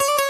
you